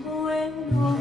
bueno.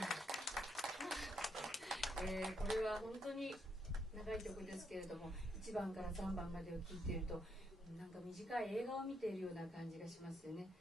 えー、これは本当に長い曲ですけれども1番から3番までを聴いているとなんか短い映画を見ているような感じがしますよね。